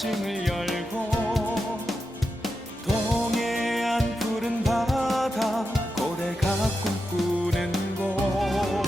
가슴을 열고 동해안 푸른 바다 고래가 꿈꾸는 곳.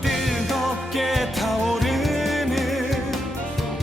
뜨겁게 타오르는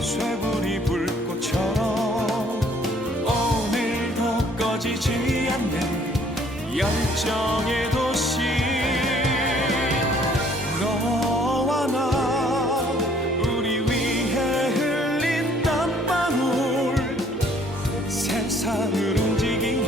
쇠불이 불꽃처럼 오늘도 꺼지지 않는 열정에도 세상을 움직이는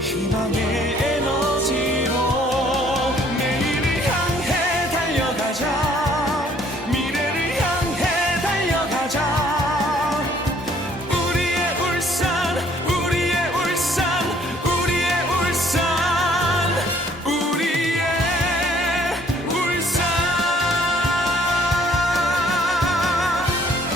희망의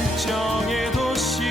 열정의 도시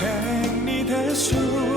횡리대수